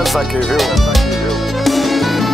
essa aqui, viu? Essa aqui, viu?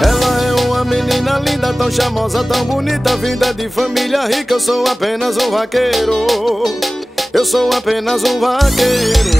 Ela é uma menina linda, tão charmosa, tão bonita, vinda de família rica. Eu sou apenas um vaqueiro. Eu sou apenas um vaqueiro.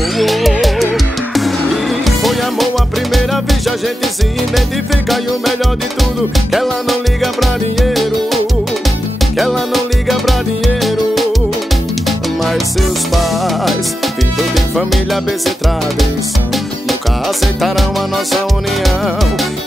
E foi amor à primeira vista, a gente se identifica. E o melhor de tudo, que ela não liga pra dinheiro. Que ela não liga pra dinheiro. Mas seus pais, vindo família sem tradição. Nunca aceitarão a nossa união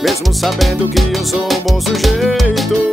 Mesmo sabendo que eu sou um bom sujeito.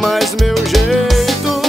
Mas meu jeito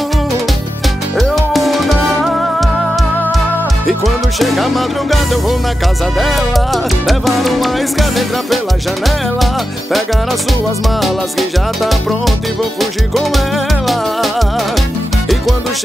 eu vou dar. E quando chega a madrugada eu vou na casa dela Levar uma escada, entrar pela janela Pegar as suas malas que já tá pronto E vou fugir com ela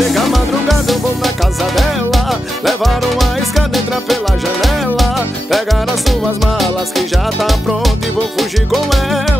chega a madrugada eu vou na casa dela. Levar uma escada, entrar pela janela. Pegar as suas malas que já tá pronto E vou fugir com ela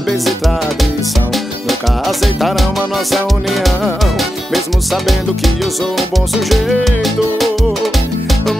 bem sem tradição. Nunca aceitarão a nossa união Mesmo sabendo que eu sou um bom sujeito.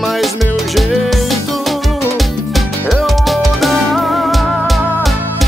Mas meu jeito eu vou dar.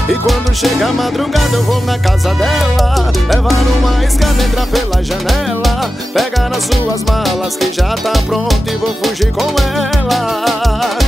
E quando chega a madrugada eu vou na casa dela Levar uma escada, entrar pela janela Pegar as suas malas que já tá pronto E vou fugir com ela.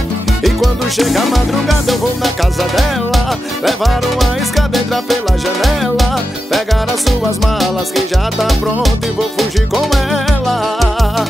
E quando chega a madrugada eu vou na casa dela Levar uma entrar pela janela Pegar as suas malas que já tá pronto E vou fugir com ela.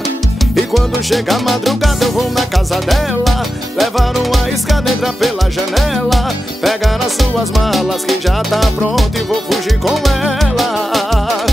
E quando chega a madrugada eu vou na casa dela Levar uma escada, entrar pela janela Pegar as suas malas que já tá pronto E vou fugir com ela.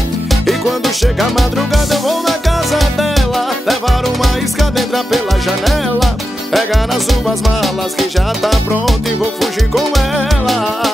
E quando chega a madrugada eu vou na casa dela Levar uma escada, entrar pela janela Pegar as suas malas que já tá pronto e vou fugir com ela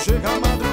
chega a madrugada